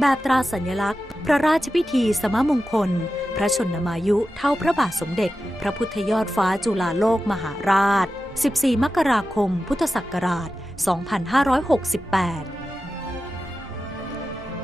แบบตราสัญลักษณ์ พระราชพิธีสมมงคล พระชนมายุเท่าพระบาทสมเด็จ พระพุทธยอดฟ้าจุฬาโลกมหาราช 14 มกราคม พุทธศักราช 2568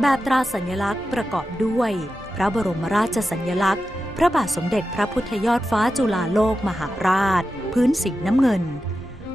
แบบตราสัญลักษณ์ประกอบด้วย พระบรมราชสัญลักษณ์ พระบาทสมเด็จพระพุทธยอดฟ้าจุฬาโลกมหาราช พื้นสีน้ำเงิน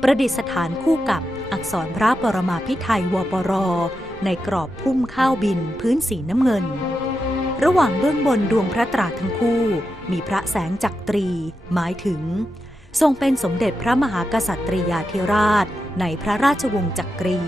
ประดิษฐานคู่กับอักษรพระปรมาภิไธยวปร ในกรอบพุ่มข้าวบินพื้นสีน้ำเงิน ระหว่างเบื้องบนดวงพระตราทั้งคู่ มีพระแสงจักรี หมายถึง ทรงเป็นสมเด็จพระมหากษัตริยาธิราช ในพระราชวงศ์จักรี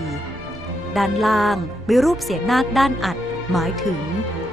ด้านล่างมีรูปเสียนาคด้านอัด หมายถึง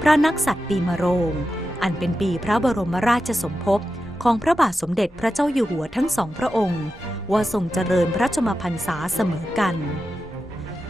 พระนักสัตว์ปีมะโรง อันเป็นปีพระบรมราชสมภพของพระบาทสมเด็จพระเจ้าอยู่หัวทั้งสองพระองค์ ว่าทรงเจริญพระชมพรรษาเสมอกัน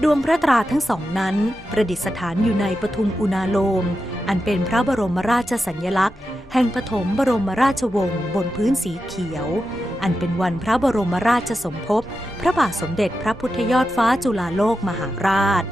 ดวงพระตราทั้งสองนั้น ประดิษฐานอยู่ในปทุมอุณาโลม อันเป็นพระบรมราชสัญลักษณ์ แห่งปฐมบรมราชวงศ์บนพื้นสีเขียว อันเป็นวันพระบรมราชสมภพ พระบาทสมเด็จพระพุทธยอดฟ้าจุฬาโลกมหาราช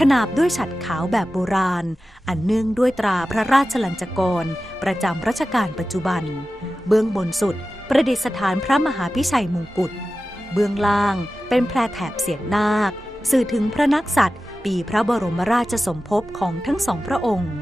ขนาบด้วยฉัดขาวแบบโบราณ อันเนื่องด้วยตราพระราชลัญจกร ประจำรัชกาลปัจจุบัน เบื้องบนสุด ประดิษฐานพระมหาพิชัยมงกุฎเบื้องล่างเป็นแพรแถบเสียงนาค สื่อถึงพระนักษัตริย์ ปีพระบรมราชสมภพของทั้งสองพระองค์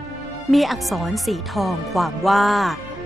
มีอักษรสีทองความว่า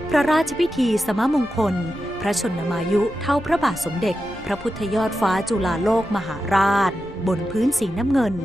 พระราชพิธีสมมงคล พระชนมายุเท่าพระบาทสมเด็จ พระพุทธยอดฟ้าจุฬาโลกมหาราช บนพื้นสีน้ำเงิน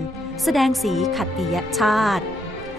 แสดงสีขัตติยชาติ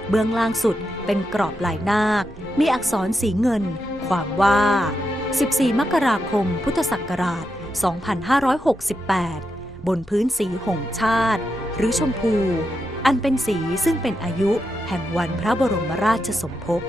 เบื้องล่างสุดเป็นกรอบลายนาค มีอักษรสีเงิน ความว่า 14 มกราคม พุทธศักราช 2568 บนพื้นสีหงชาติ หรือชมพู อันเป็นสีซึ่งเป็นอายุแห่งวันพระบรมราชสมภพ